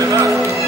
with us.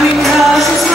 because it's